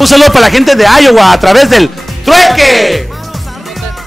Un saludo para la gente de Iowa a través del Trueque.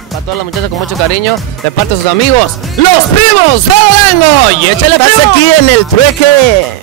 Para todas las muchachas con mucho cariño, de parte de sus amigos, los primos de Durango. Y échale Estás primo. aquí en el trueque.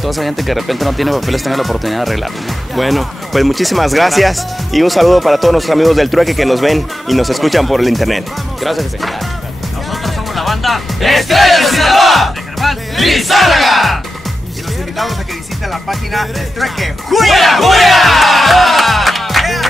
Toda esa gente que de repente no tiene papeles tenga la oportunidad de arreglarlo. Bueno, pues muchísimas gracias y un saludo para todos nuestros amigos del trueque que nos ven y nos escuchan por el internet. Gracias, jefe. Y los invitamos a que visiten la página del trueque.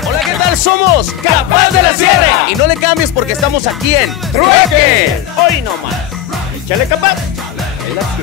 Hola, ¿qué tal? Somos Capaz de la Sierra. Y no le cambies porque estamos aquí en Trueque. Hoy no más. Échale capaz.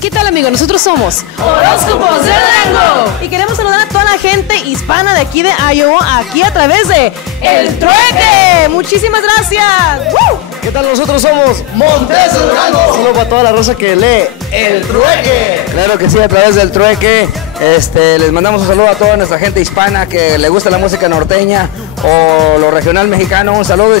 ¿Qué tal amigos? Nosotros somos Horóscopos de Durango y queremos saludar a toda la gente hispana de aquí de Iowa, aquí a través de El Trueque. Muchísimas gracias. ¡Woo! ¿Qué tal? Nosotros somos Montes de Durango. Saludos para toda la raza que lee el trueque. Claro que sí, a través del trueque. Este, les mandamos un saludo a toda nuestra gente hispana que le gusta la música norteña o lo regional mexicano. Un saludo y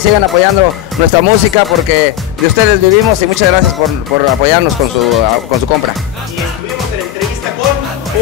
sigan apoyando nuestra música porque de ustedes vivimos y muchas gracias por, por apoyarnos con su, con su compra.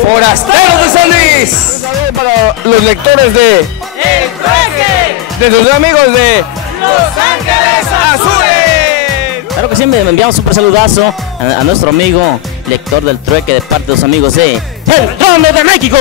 Forasteros de San Luis. Para los lectores de El Trueque. de sus amigos de Los Ángeles Azules. Claro que sí, me enviamos un super saludazo a, a nuestro amigo lector del trueque de parte de los amigos de El Grande de México.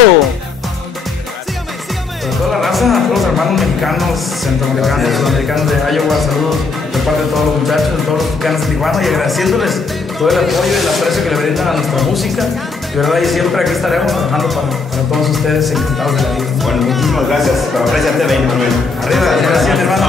Toda la raza, a todos los hermanos mexicanos, centroamericanos, sudamericanos de Iowa, saludos de parte de todos los muchachos, de todos los tucanes de Tijuana y agradeciéndoles todo el apoyo y el aprecio que le brindan a nuestra música. De verdad, y siempre aquí estaremos trabajando para, para todos ustedes encantados de la vida. Bueno, muchísimas gracias por apreciarte, Manuel. Arriba, gracias, hermano.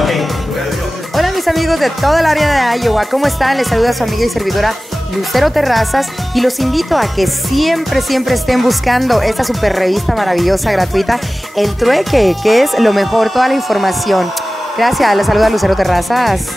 Amigos de todo el área de Iowa, ¿cómo están? Les saluda su amiga y servidora Lucero Terrazas y los invito a que siempre, siempre estén buscando esta super revista maravillosa, gratuita, El Trueque, que es lo mejor, toda la información. Gracias, les saluda Lucero Terrazas.